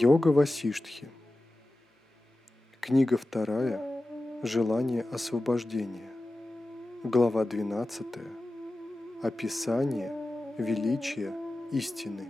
Йога Васиштхи. Книга вторая. Желание освобождения. Глава 12. Описание величия истины.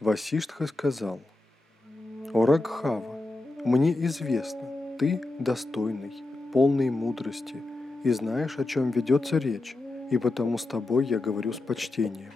Васиштха сказал, «О Рагхава, мне известно, ты достойный, полный мудрости и знаешь, о чем ведется речь, и потому с тобой я говорю с почтением.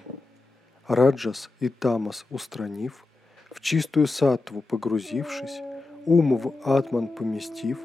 Раджас и Тамас устранив, в чистую сатву погрузившись, ум в атман поместив,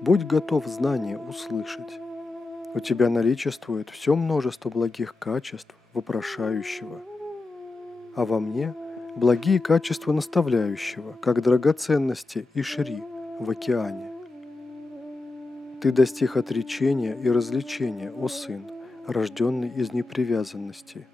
будь готов знание услышать. У тебя наличествует все множество благих качеств вопрошающего, а во мне благие качества наставляющего, как драгоценности и шри в океане. Ты достиг отречения и развлечения, о сын, рожденный из непривязанности.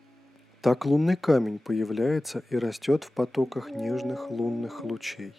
Так лунный камень появляется и растет в потоках нежных лунных лучей.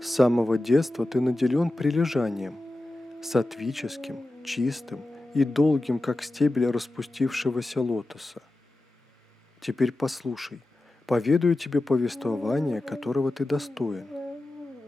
С самого детства ты наделен прилежанием, сатвическим, чистым и долгим, как стебель распустившегося лотоса. Теперь послушай, поведаю тебе повествование, которого ты достоин.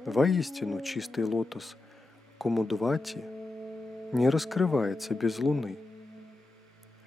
Воистину чистый лотос Кумудвати не раскрывается без луны –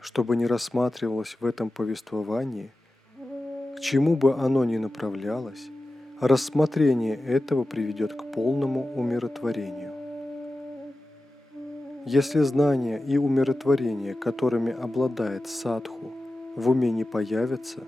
чтобы не рассматривалось в этом повествовании, к чему бы оно ни направлялось, рассмотрение этого приведет к полному умиротворению. Если знания и умиротворение, которыми обладает садху, в уме не появятся,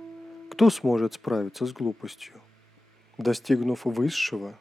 кто сможет справиться с глупостью? Достигнув высшего,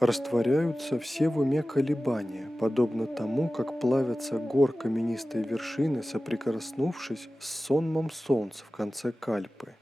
Растворяются все в уме колебания, подобно тому, как плавятся гор каменистой вершины, соприкоснувшись с сонмом солнца в конце кальпы.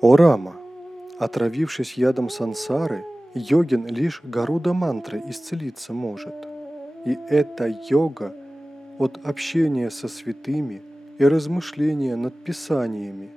О Рама! Отравившись ядом сансары, йогин лишь Гаруда мантры исцелиться может. И эта йога от общения со святыми и размышления над писаниями.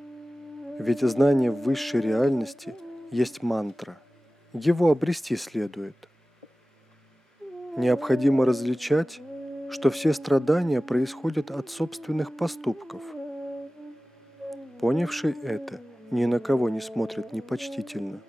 Ведь знание высшей реальности есть мантра – его обрести следует. Необходимо различать, что все страдания происходят от собственных поступков. Понявший это, ни на кого не смотрит непочтительно.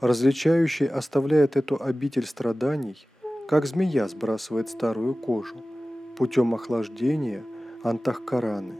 Различающий оставляет эту обитель страданий, как змея сбрасывает старую кожу, путем охлаждения антахкараны.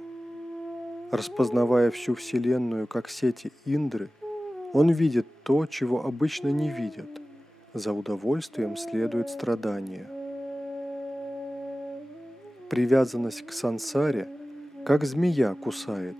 Распознавая всю Вселенную как сети Индры – он видит то, чего обычно не видят. За удовольствием следует страдание. Привязанность к сансаре, как змея кусает,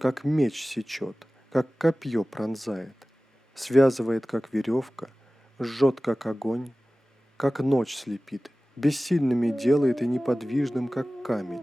как меч сечет, как копье пронзает, связывает, как веревка, жжет, как огонь, как ночь слепит, бессильными делает и неподвижным, как камень,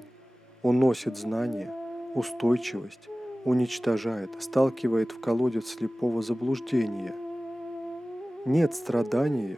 уносит знания, устойчивость, уничтожает, сталкивает в колодец слепого заблуждения. Нет страдания,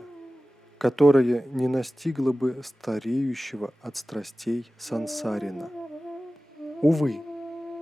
которое не настигло бы стареющего от страстей сансарина. Увы,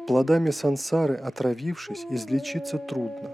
плодами сансары, отравившись, излечиться трудно.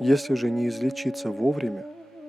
Если же не излечиться вовремя,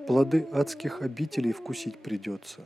плоды адских обителей вкусить придется.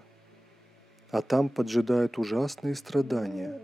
А там поджидают ужасные страдания,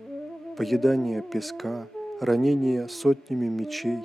поедание песка, ранение сотнями мечей,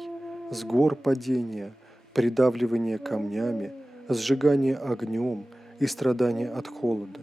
с гор падения, придавливание камнями, сжигание огнем и страдание от холода,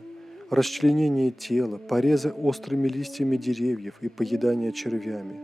расчленение тела, порезы острыми листьями деревьев и поедание червями,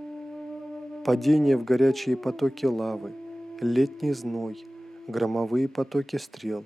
падение в горячие потоки лавы, летний зной, громовые потоки стрел,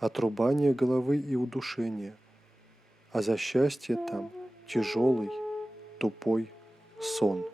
отрубание головы и удушение, а за счастье там тяжелый, тупой сон.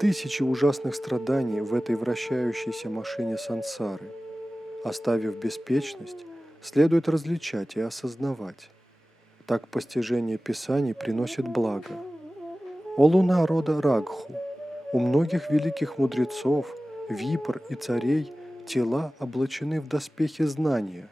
Тысячи ужасных страданий в этой вращающейся машине сансары. Оставив беспечность, следует различать и осознавать. Так постижение Писаний приносит благо. О луна рода Рагху! У многих великих мудрецов, випр и царей тела облачены в доспехи знания.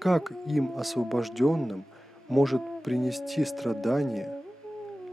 Как им, освобожденным, может принести страдания,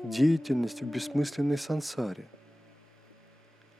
деятельность в бессмысленной сансаре?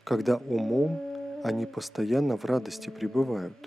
Когда умом они постоянно в радости пребывают.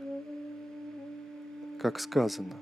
Как сказано,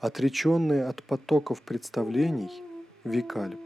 отреченные от потоков представлений, викальп,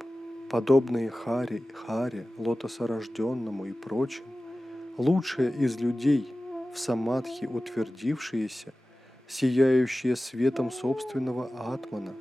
подобные Харе, Харе, лотосорожденному и прочим, лучшие из людей, в самадхи утвердившиеся, сияющие светом собственного атмана,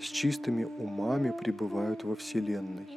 с чистыми умами пребывают во Вселенной.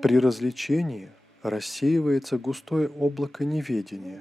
При развлечении рассеивается густое облако неведения.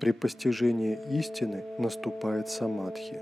При постижении истины наступает самадхи.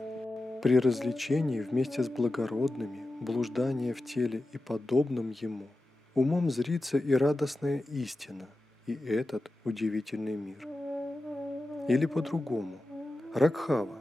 При развлечении вместе с благородными, блуждание в теле и подобным ему, умом зрится и радостная истина, и этот удивительный мир. Или по-другому, Ракхава.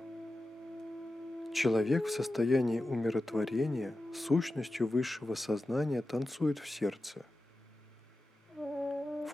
Человек в состоянии умиротворения сущностью высшего сознания танцует в сердце,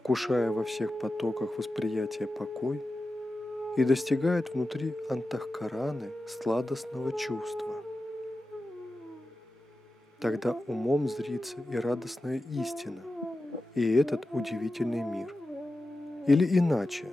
вкушая во всех потоках восприятия покой – и достигает внутри антахкараны сладостного чувства. Тогда умом зрится и радостная истина, и этот удивительный мир. Или иначе,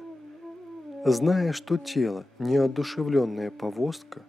зная, что тело – неодушевленная повозка,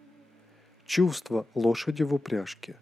чувство лошади в упряжке,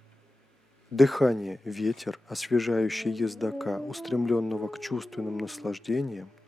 дыхание – ветер, освежающий ездока, устремленного к чувственным наслаждениям –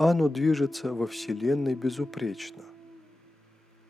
оно движется во Вселенной безупречно.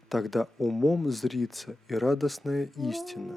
Тогда умом зрится и радостная истина,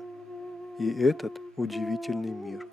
и этот удивительный мир.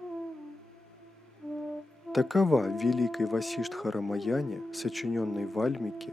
Такова Великой Васиштхарамаяне, сочиненной в Альмике,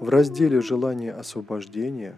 в разделе «Желание освобождения»,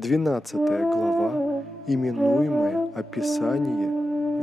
12 глава, именуемая «Описание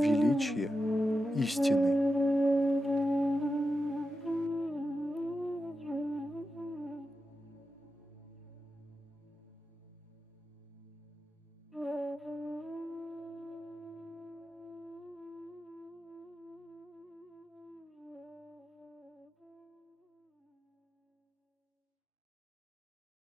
величия истины».